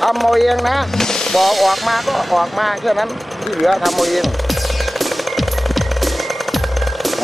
ทำเอาเองนะ บอกออกมาก็ออกมาแค่นั้นที่เหลือทำเอาเอง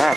นะ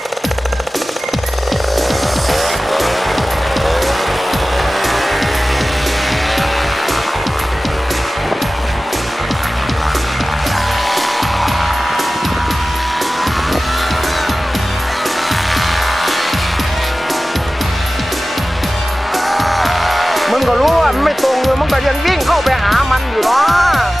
ก็ยังวิ่งเข้าไปหามันอยู่เนาะ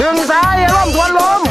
ดึงซ้ายอย่าล้มทวนลม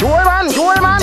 ช่วยมันช่วยมัน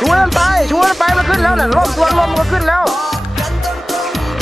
ช่วยมันไปช่วยมันไปมันขึ้นแล้วน่ะล้มทวนลมก็ขึ้นแล้ว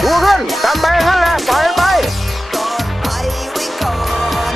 ดูขึ้นตามไปงั้นแหละปล่อยไปไว้ก่อน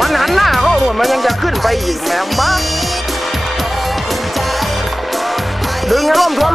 มันหันหน้าเข้าหมดมันยังจะขึ้นไปอีกแหมบ้า along.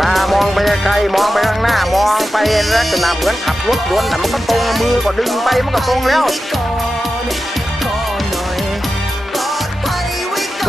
ตามองไปไกลมองไปข้างหน้ามองไปลักษณะเหมือนขับรถยนแต่มันก็ตรงมือก็ดึงไปมันก็ตรงแล้ว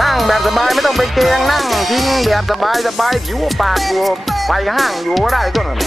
นั่งแบบสบายไม่ต้องไปเกรงนั่งทิ้งแบบสบายสบายผิวปากอยู่ไปห้างอยู่ก็ได้ตัวนั้น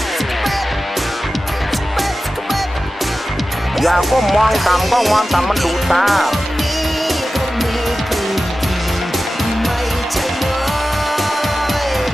อย่าก้มมองต่ำก็มองต่ำมันดูตา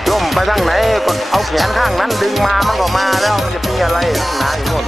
ย่มไปทางไหน ก็เอาแขนข้างนั้นดึงมามันก็มาแล้วมันจะมีอะไรหนาอยู่โน่น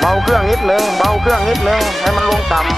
เบาเครื่องนิดนึงเบาเครื่องนิดนึงให้มันลงต่ำ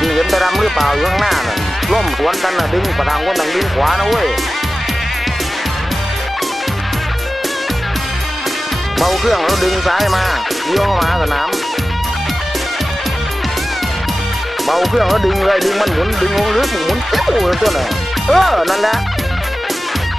นี่เห็นไปรำหรือเปล่าอยู่ข้างหน้าน่ะล่มสวนกันน่ะดึงประทางคนต่างดึงขวานะเว้ยเบาเครื่องแล้วดึงซ้ายมาเลี้ยวเข้ามาหาสนาม บาเครื่องแล้วดึงเลยดึงมันหมุนดึงลงลึกหมุนปิ้วเลยตัวน่ะเออนั่นแหละ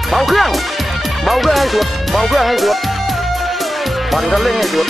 เบาเครื่อง เบาเครื่องให้สุดเบาเครื่องให้สุดผ่นคันเร่งให้สุด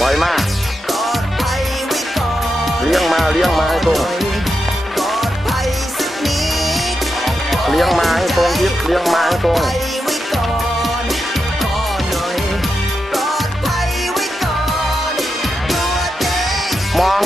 ปล่อยมาเลี้ยงมาเลี้ยงมาให้ตรงเลี้ยงมาให้ตรงทิศเลี้ยงมาให้ตรง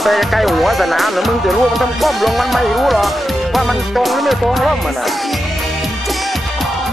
ไปใกล้หัวสนามแล้วมึงจะรู้มันต้องก้มลงมันไม่รู้หรอกว่ามันตรงหรือไม่ตรงร่มมันนะ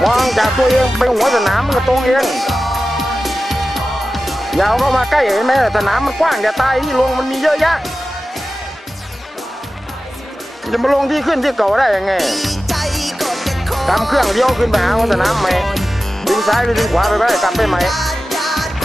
มองจากตัวเองไปหัวสนามมันก็ตรงเองอย่าเอาเข้ามาใกล้เห็นไหมสนามมันกว้างอย่าตายที่ลงมันมีเยอะแยะจะมาลงที่ขึ้นที่เก่าได้ยังไงก็จะขอตามเครื่องเลี้ยวขึ้นไปหาหัวสนามใหมดึงซ้ายหรือดึงขวาไปก็ได้กลับไปใหม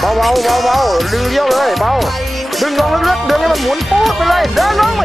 เบาเบาเบาเบาๆดึงเลี้ยวเลยเบา ดึงลงลึกๆดึงให้มันหมุนปูดไปเลยเดินลงไป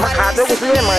มาขาดเดี๋ยกูซื้อให้ใหม่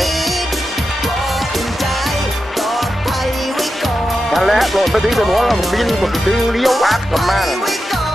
นั่นแหละโหลดไปถึงถนนแล้วบินกดดึงเลี้ยวอัดกลับมาไว้ก่อ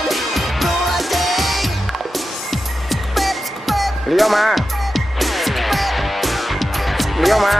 นเลี้ยวมาเลี้ยวมา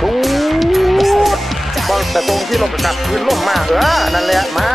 ปูดบอลแต่ตรงที่ลงกลับคืนล่มมาเออนั่นแหละมา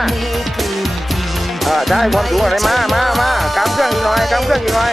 ได้ความสูงอะไรมามามากำเครื่องอีกหน่อยกำเครื่องอีกหน่อย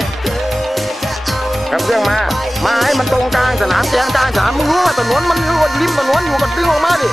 กำเครื่องมามาให้มันตรงกลางสนามแกนกลางสนามมึงรู้ว่าถนนมันริมถนนอยู่กับดึงออกมาดิ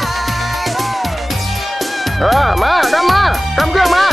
เออมาดำมากำเครื่องมา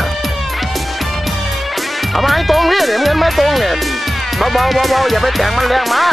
เอามาให้ตรงพี่เดี๋ยวมึงเห็นไหมตรงเนี่ยเบาๆเบาๆอย่าไปแต่งมันแรงมา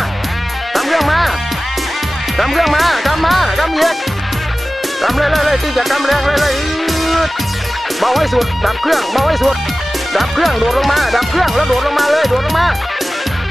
กำเครื่องมากำเครื่องมากำมากำเยกกำเลยเลยเลยที่จะกำแรงเลยเลยอืด เบาให้สุด ดับเครื่องเบาให้สุด ดับเครื่องโดดลงมา ดับเครื่องแล้วโดดลงมาเลยโดดลงมา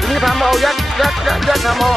ทีนี้ทำเอายัดยัดยัดยัดทำเอา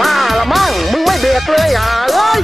บ้าละมั่งมึงไม่เบรกเลยอะเอ้ย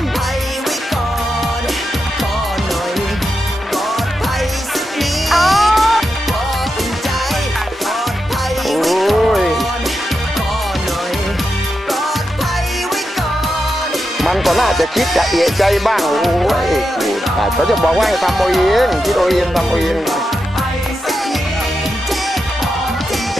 จะคิดจะเอะใจบ้างโอ้ยกูอาจเขาจะบอกว่าให้ทำโอเองคิดเอาเองทำโอเอง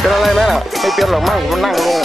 เป็นอะไรไหมล่ะไม่เป็นหรอกมั่งมันนั่งลง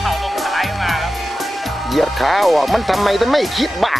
เข่าลงไลด์มาครับเหยียดขาออกมันทำไมถึงไม่คิดบ้า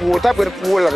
กูถ้าเป็นกูล่ะ